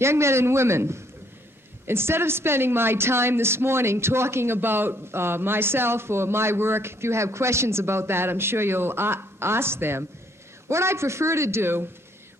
Young men and women, instead of spending my time this morning talking about uh, myself or my work, if you have questions about that, I'm sure you'll a- ask them. What I prefer to do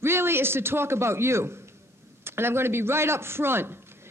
really is to talk about you. And I'm going to be right up front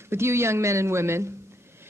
with you, young men and women.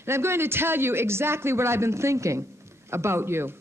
And I'm going to tell you exactly what I've been thinking about you.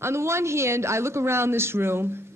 On the one hand, I look around this room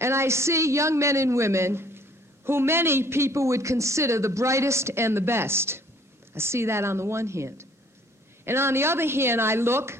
and I see young men and women who many people would consider the brightest and the best. I see that on the one hand. And on the other hand, I look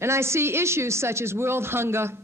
and I see issues such as world hunger,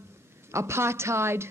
apartheid,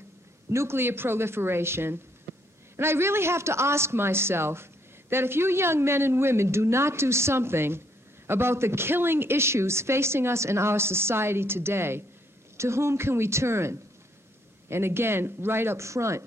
nuclear proliferation. And I really have to ask myself that if you young men and women do not do something about the killing issues facing us in our society today, to whom can we turn? And again, right up front,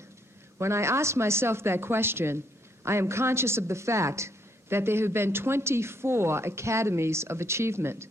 when I ask myself that question, I am conscious of the fact that there have been 24 academies of achievement.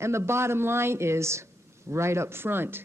And the bottom line is, right up front,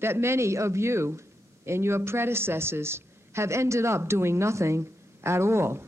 that many of you and your predecessors have ended up doing nothing at all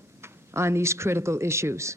on these critical issues.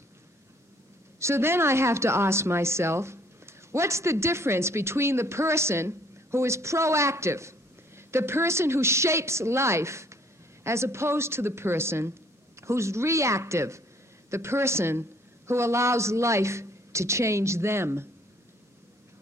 So then I have to ask myself, what's the difference between the person who is proactive, the person who shapes life, as opposed to the person who's reactive, the person who allows life to change them.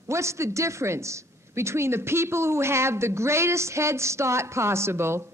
What's the difference between the people who have the greatest head start possible,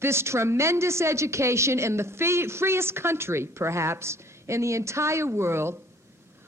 this tremendous education in the freest country, perhaps, in the entire world?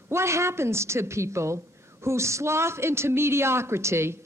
What happens to people who slough into mediocrity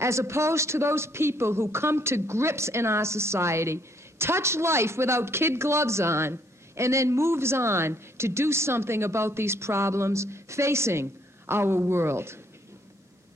as opposed to those people who come to grips in our society touch life without kid gloves on, and then moves on to do something about these problems facing our world.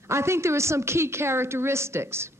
I think there are some key characteristics.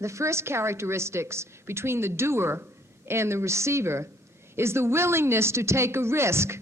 The first characteristics between the doer and the receiver is the willingness to take a risk.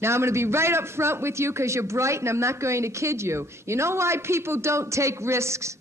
Now, I'm going to be right up front with you because you're bright and I'm not going to kid you. You know why people don't take risks?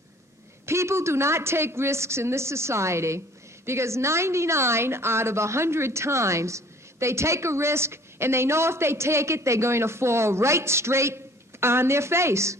People do not take risks in this society because 99 out of 100 times they take a risk and they know if they take it, they're going to fall right straight on their face.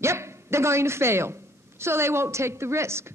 Yep, they're going to fail. So they won't take the risk.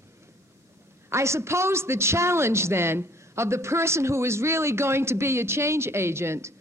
I suppose the challenge then of the person who is really going to be a change agent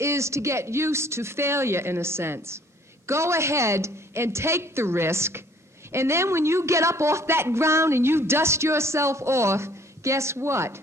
is to get used to failure in a sense. Go ahead and take the risk. And then when you get up off that ground and you dust yourself off, guess what?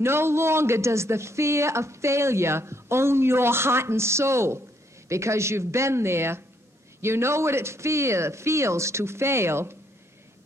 No longer does the fear of failure own your heart and soul because you've been there. You know what it feel, feels to fail,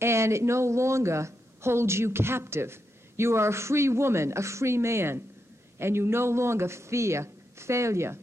and it no longer holds you captive. You are a free woman, a free man, and you no longer fear failure.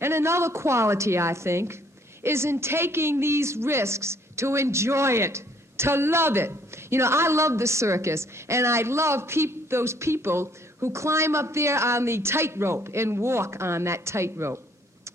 And another quality, I think, is in taking these risks to enjoy it to love it. You know, I love the circus, and I love peop- those people who climb up there on the tightrope and walk on that tightrope.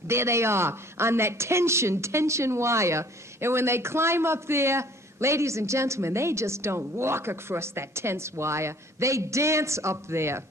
There they are, on that tension, tension wire. And when they climb up there, ladies and gentlemen, they just don't walk across that tense wire. They dance up there.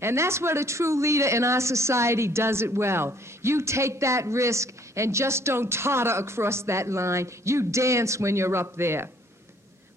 And that's what a true leader in our society does it well. You take that risk and just don't totter across that line. You dance when you're up there.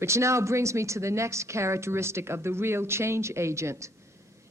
Which now brings me to the next characteristic of the real change agent,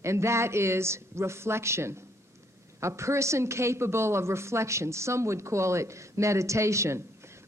and that is reflection. A person capable of reflection, some would call it meditation.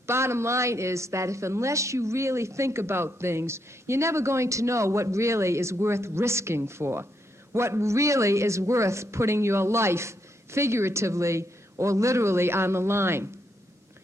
Bottom line is that if unless you really think about things, you're never going to know what really is worth risking for, what really is worth putting your life figuratively or literally on the line.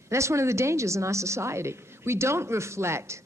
That's one of the dangers in our society. We don't reflect.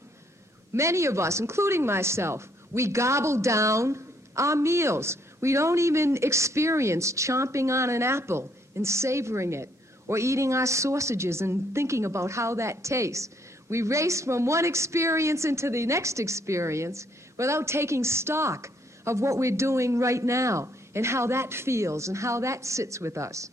Many of us, including myself, we gobble down our meals. We don't even experience chomping on an apple and savoring it, or eating our sausages and thinking about how that tastes. We race from one experience into the next experience without taking stock of what we're doing right now and how that feels and how that sits with us.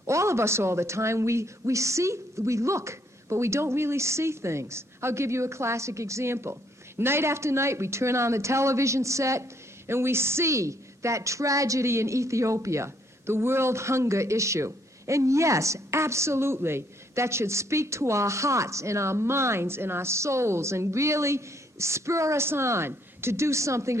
All of us, all the time, we, we see, we look, but we don't really see things. I'll give you a classic example. Night after night, we turn on the television set and we see that tragedy in Ethiopia, the world hunger issue. And yes, absolutely, that should speak to our hearts and our minds and our souls and really spur us on to do something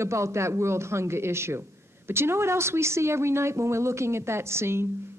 about that world hunger issue. But you know what else we see every night when we're looking at that scene?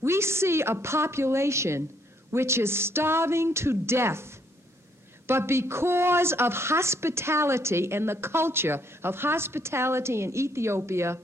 We see a population which is starving to death. But because of hospitality and the culture of hospitality in Ethiopia,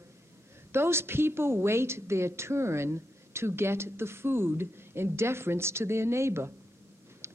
those people wait their turn to get the food in deference to their neighbor.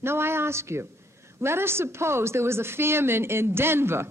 Now, I ask you, let us suppose there was a famine in Denver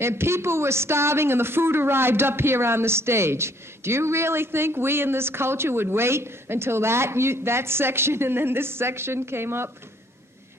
and people were starving and the food arrived up here on the stage. Do you really think we in this culture would wait until that, that section and then this section came up?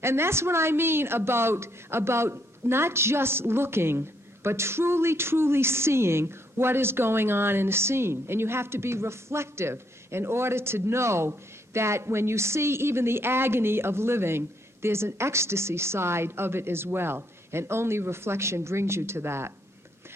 And that's what I mean about, about not just looking, but truly, truly seeing what is going on in a scene. And you have to be reflective in order to know that when you see even the agony of living, there's an ecstasy side of it as well and only reflection brings you to that.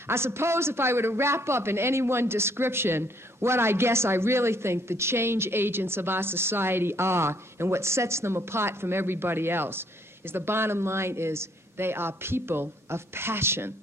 I suppose if I were to wrap up in any one description what I guess I really think the change agents of our society are and what sets them apart from everybody else is the bottom line is they are people of passion,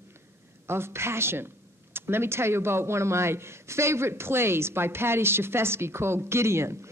of passion. Let me tell you about one of my favorite plays by Paddy Chayefsky called Gideon.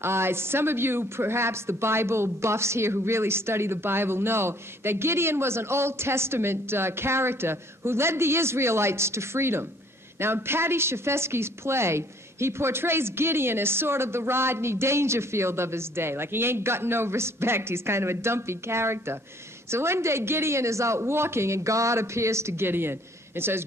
Uh, some of you, perhaps the Bible buffs here who really study the Bible, know that Gideon was an Old Testament uh, character who led the Israelites to freedom. Now, in Paddy Chayefsky's play, he portrays Gideon as sort of the Rodney Dangerfield of his day. Like he ain't got no respect. He's kind of a dumpy character. So one day Gideon is out walking and God appears to Gideon and says,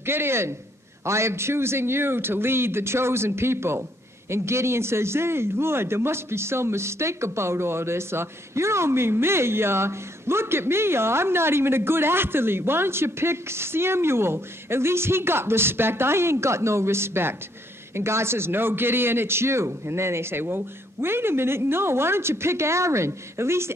Gideon, I am choosing you to lead the chosen people. And Gideon says, Hey, Lord, there must be some mistake about all this. Uh, you don't mean me. Uh, look at me. Uh, I'm not even a good athlete. Why don't you pick Samuel? At least he got respect. I ain't got no respect. And God says, No, Gideon, it's you. And then they say, Well, wait a minute. No, why don't you pick Aaron? At least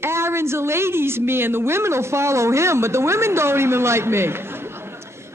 Aaron's a ladies' man. The women will follow him, but the women don't even like me.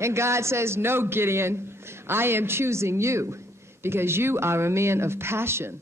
And God says, No, Gideon, I am choosing you because you are a man of passion,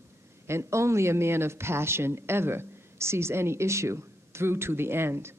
and only a man of passion ever sees any issue through to the end.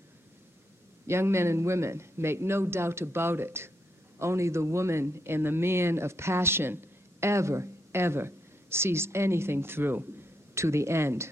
Young men and women, make no doubt about it. Only the woman and the man of passion ever, ever sees anything through to the end.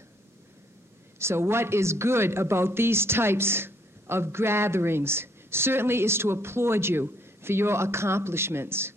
So, what is good about these types of gatherings certainly is to applaud you for your accomplishments.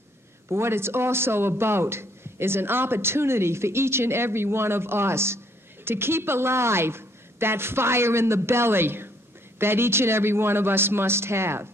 But what it's also about is an opportunity for each and every one of us to keep alive that fire in the belly that each and every one of us must have.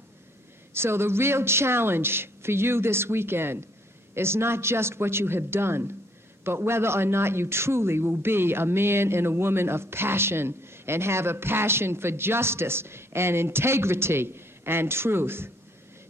So, the real challenge for you this weekend is not just what you have done, but whether or not you truly will be a man and a woman of passion and have a passion for justice and integrity and truth.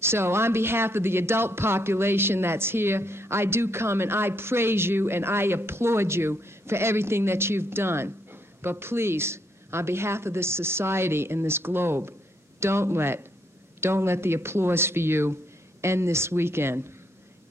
So, on behalf of the adult population that's here, I do come and I praise you and I applaud you for everything that you've done. But please, on behalf of this society and this globe, don't let, don't let the applause for you end this weekend.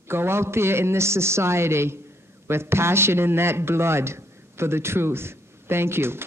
Go out there in this society with passion in that blood for the truth. Thank you.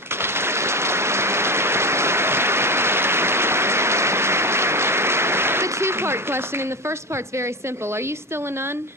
Question, and the first part's very simple. Are you still a nun?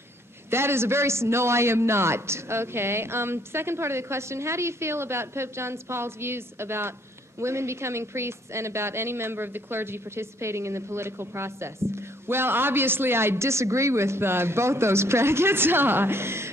That is a very no. I am not. Okay. Um, second part of the question: How do you feel about Pope John Paul's views about women becoming priests and about any member of the clergy participating in the political process? Well, obviously, I disagree with uh, both those predicates.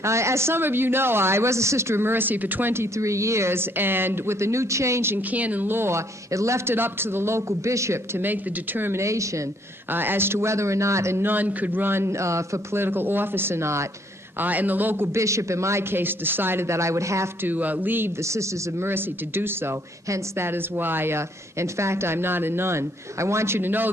Uh, as some of you know, I was a Sister of Mercy for 23 years, and with the new change in canon law, it left it up to the local bishop to make the determination uh, as to whether or not a nun could run uh, for political office or not. Uh, and the local bishop, in my case, decided that I would have to uh, leave the Sisters of Mercy to do so. Hence, that is why, uh, in fact, I'm not a nun. I want you to know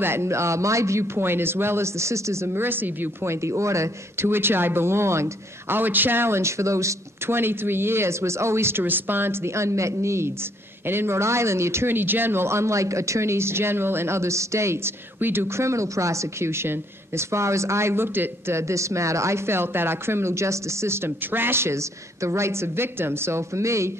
that in uh, my viewpoint, as well as the Sisters of Mercy viewpoint, the order to which I belonged, our challenge for those 23 years was always to respond to the unmet needs. And in Rhode Island, the Attorney General, unlike attorneys general in other states, we do criminal prosecution, As far as I looked at uh, this matter, I felt that our criminal justice system trashes the rights of victims. So for me,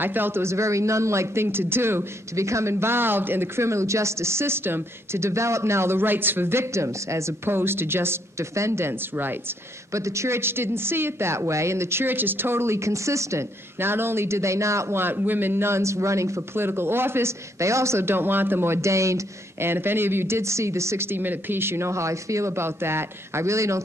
I felt it was a very nun-like thing to do to become involved in the criminal justice system to develop now the rights for victims as opposed to just defendants' rights. But the church didn't see it that way, and the church is totally consistent. Not only do they not want women nuns running for political office, they also don't want them ordained. And if any of you did see the 60 minute piece, you know how I feel about that. I really don't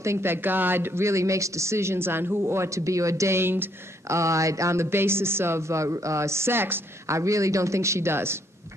think that God really makes decisions on who ought to be ordained uh, on the basis of uh, uh, sex. I really don't think she does.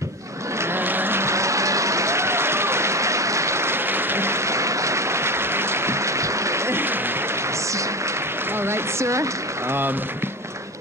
All right, sir. Um,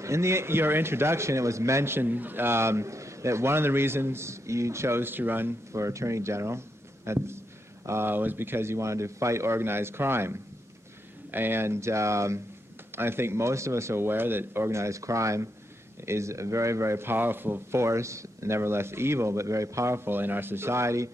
in the, your introduction, it was mentioned um, that one of the reasons you chose to run for Attorney General uh, was because he wanted to fight organized crime. And um, I think most of us are aware that organized crime is a very, very powerful force, nevertheless evil, but very powerful in our society.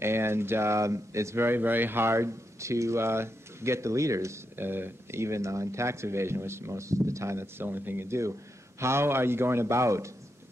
And um, it's very, very hard to uh, get the leaders, uh, even on tax evasion, which most of the time that's the only thing you do. How are you going about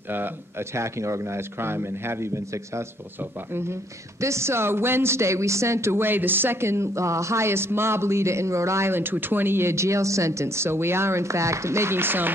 uh, attacking organized crime, and have you been successful so far? Mm-hmm. This uh, Wednesday, we sent away the second uh, highest mob leader in Rhode Island to a 20 year jail sentence, so we are, in fact, making some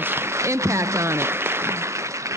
impact on it.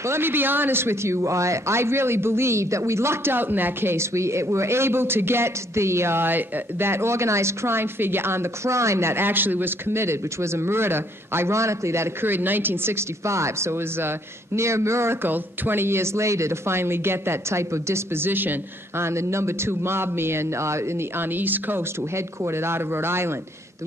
But let me be honest with you. I, I really believe that we lucked out in that case. We it, were able to get the, uh, that organized crime figure on the crime that actually was committed, which was a murder, ironically, that occurred in 1965. So it was a near miracle 20 years later to finally get that type of disposition on the number two mob man uh, in the, on the East Coast who headquartered out of Rhode Island. The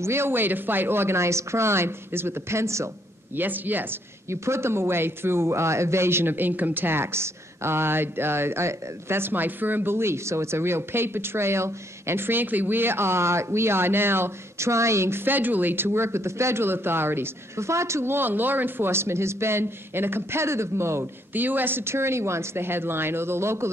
real way to fight organized crime is with a pencil. Yes, yes. You put them away through uh, evasion of income tax. Uh, uh, I, that's my firm belief. So it's a real paper trail. And frankly, we are, we are now trying federally to work with the federal authorities. For far too long, law enforcement has been in a competitive mode. The U.S. attorney wants the headline, or the local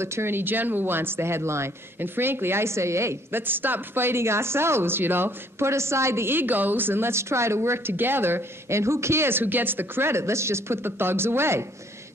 attorney general wants the headline. And frankly, I say, hey, let's stop fighting ourselves, you know. Put aside the egos and let's try to work together. And who cares who gets the credit? Let's just put the thugs away.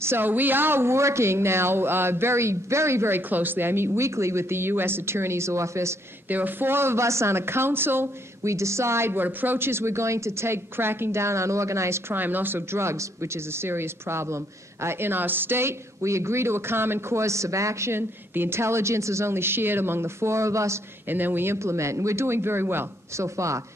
So we are working now uh, very, very, very closely. I meet weekly with the U.S. Attorney's Office. There are four of us on a council. We decide what approaches we're going to take cracking down on organized crime and also drugs, which is a serious problem. Uh, in our state, we agree to a common course of action. The intelligence is only shared among the four of us, and then we implement. And we're doing very well so far.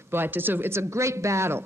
But it's a, it's a great battle.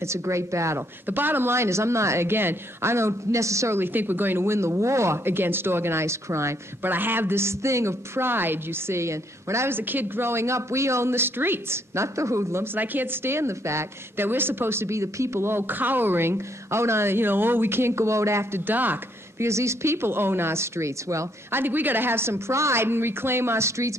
It's a great battle. The bottom line is, I'm not, again, I don't necessarily think we're going to win the war against organized crime, but I have this thing of pride, you see. And when I was a kid growing up, we owned the streets, not the hoodlums, and I can't stand the fact that we're supposed to be the people all cowering out on, you know, oh, we can't go out after dark because these people own our streets. Well, I think we got to have some pride and reclaim our streets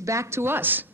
back to us.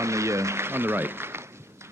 On the uh, on the right.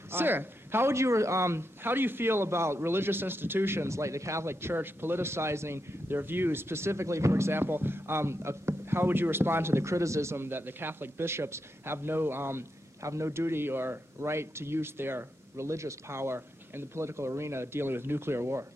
Sir. Uh, how would you um, how do you feel about religious institutions like the Catholic Church politicizing their views? Specifically, for example, um, uh, how would you respond to the criticism that the Catholic bishops have no um, have no duty or right to use their religious power in the political arena dealing with nuclear war?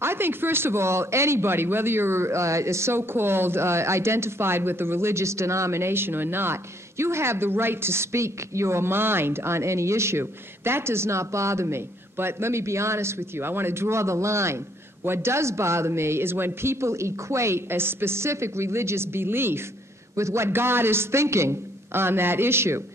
I think, first of all, anybody, whether you're uh, so called uh, identified with a religious denomination or not, you have the right to speak your mind on any issue. That does not bother me. But let me be honest with you. I want to draw the line. What does bother me is when people equate a specific religious belief with what God is thinking on that issue.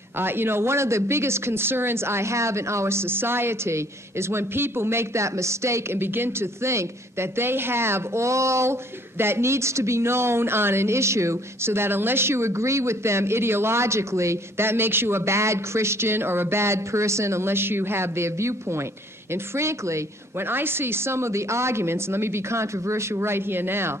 Uh, you know, one of the biggest concerns I have in our society is when people make that mistake and begin to think that they have all that needs to be known on an issue, so that unless you agree with them ideologically, that makes you a bad Christian or a bad person unless you have their viewpoint. And frankly, when I see some of the arguments, and let me be controversial right here now,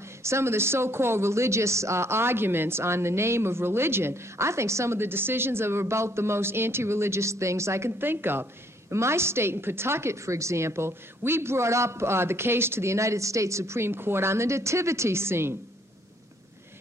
some of the so called religious uh, arguments on the name of religion, I think some of the decisions are about the most anti religious things I can think of. In my state, in Pawtucket, for example, we brought up uh, the case to the United States Supreme Court on the nativity scene.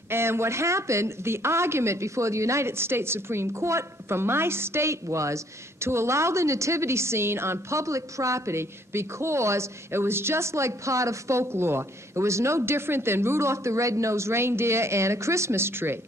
And what happened, the argument before the United States Supreme Court from my state was to allow the nativity scene on public property because it was just like part of folklore. It was no different than Rudolph the Red-Nosed Reindeer and a Christmas tree.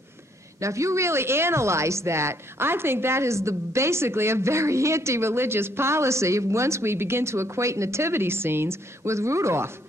Now, if you really analyze that, I think that is the, basically a very anti-religious policy once we begin to equate nativity scenes with Rudolph.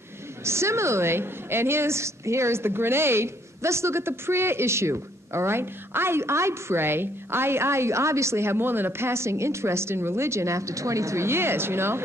Similarly, and here's, here's the grenade, let's look at the prayer issue. All right? I, I pray. I, I obviously have more than a passing interest in religion after 23 years, you know?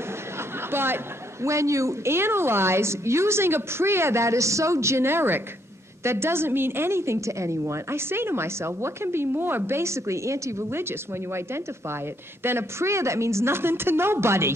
But when you analyze using a prayer that is so generic, that doesn't mean anything to anyone, I say to myself, what can be more basically anti religious when you identify it than a prayer that means nothing to nobody?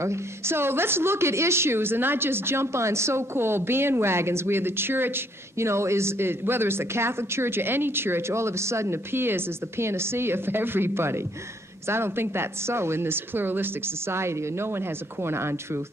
Okay, so let's look at issues and not just jump on so-called bandwagons where the church, you know, is, is whether it's the Catholic Church or any church, all of a sudden appears as the panacea for everybody. Because I don't think that's so in this pluralistic society, or no one has a corner on truth.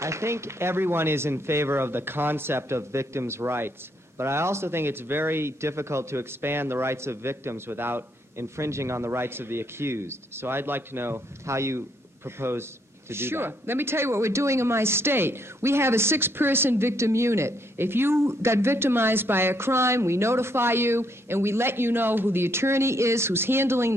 I think everyone is in favor of the concept of victims' rights, but I also think it's very difficult to expand the rights of victims without infringing on the rights of the accused. So I'd like to know how you propose to do Sure. that. Let me tell you what we're doing in my state. We have a six person victim unit. If you got victimized by a crime, we notify you and we let you know who the attorney is who's handling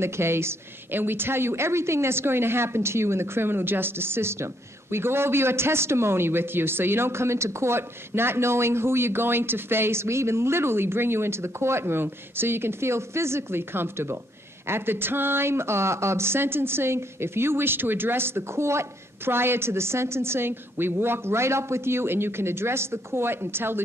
the case, and we tell you everything that's going to happen to you in the criminal justice system. We go over your testimony with you so you don't come into court not knowing who you're going to face. We even literally bring you into the courtroom so you can feel physically comfortable. At the time uh, of sentencing, if you wish to address the court prior to the sentencing, we walk right up with you and you can address the court and tell the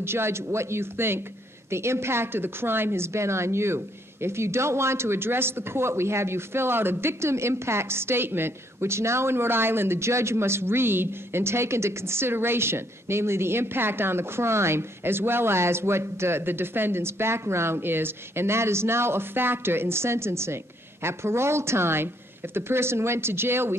judge what you think the impact of the crime has been on you. If you don't want to address the court, we have you fill out a victim impact statement, which now in Rhode Island the judge must read and take into consideration, namely the impact on the crime as well as what uh, the defendant's background is, and that is now a factor in sentencing. At parole time, if the person went to jail, we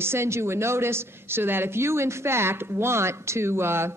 send you a notice so that if you, in fact, want to uh,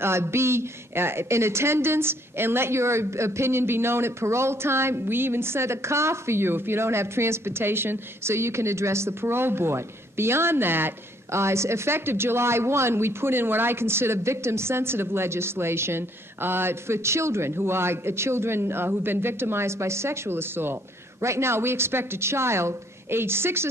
uh, be uh, in attendance and let your opinion be known at parole time, we even send a car for you if you don't have transportation so you can address the parole board. Beyond that, uh, effective July 1, we put in what I consider victim sensitive legislation uh, for children who are uh, children uh, who've been victimized by sexual assault. Right now, we expect a child age six or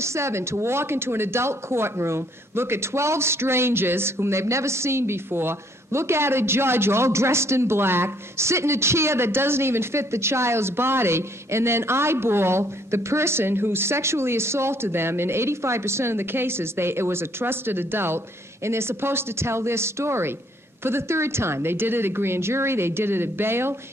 seven to walk into an adult courtroom, look at 12 strangers whom they've never seen before, look at a judge all dressed in black, sit in a chair that doesn't even fit the child's body, and then eyeball the person who sexually assaulted them. In 85% of the cases, they, it was a trusted adult, and they're supposed to tell their story. For the third time, they did it at grand jury, they did it at bail,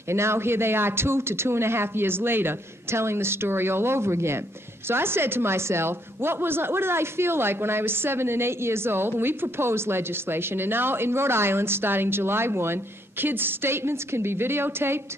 and now here they are two to two and a half years later telling the story all over again. So I said to myself, what, was, what did I feel like when I was seven and eight years old? And we proposed legislation. And now in Rhode Island, starting July 1, kids' statements can be videotaped.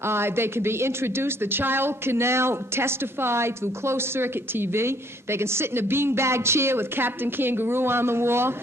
Uh, they can be introduced. The child can now testify through closed circuit TV. They can sit in a beanbag chair with Captain Kangaroo on the wall.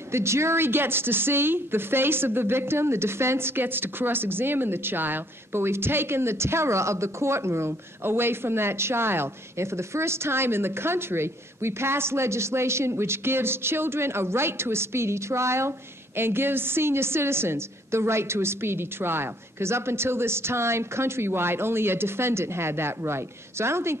The jury gets to see the face of the victim. The defense gets to cross examine the child. But we've taken the terror of the courtroom away from that child. And for the first time in the country, we passed legislation which gives children a right to a speedy trial and gives senior citizens the right to a speedy trial. Because up until this time, countrywide, only a defendant had that right. So I don't think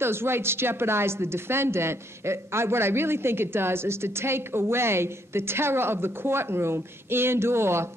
those rights jeopardize the defendant. It, I, what I really think it does is to take away the terror of the courtroom and or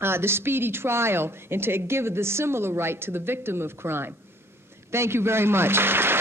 uh, the speedy trial and to give the similar right to the victim of crime. Thank you very much.